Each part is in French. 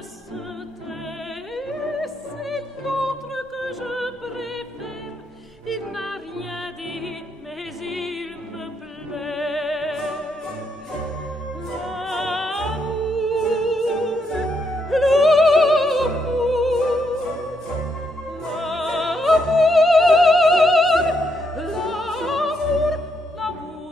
Yes.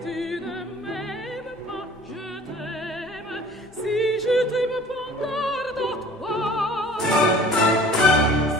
Si tu ne m'aimes pas, je t'aime. Si je t'aime pendant toi.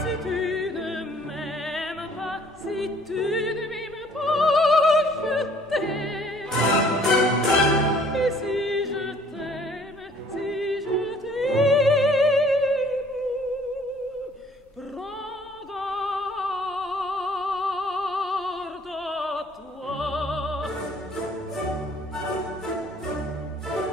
Si tu ne m'aimes pas, si tu ne m'aimes pas.